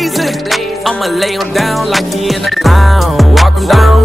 blazing. I'ma lay him down like he in the clown. Walk him down,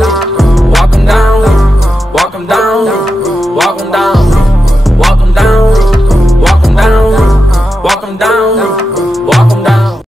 walk him down, walk him down, walk him down, walk him down, walk him down, walk him down.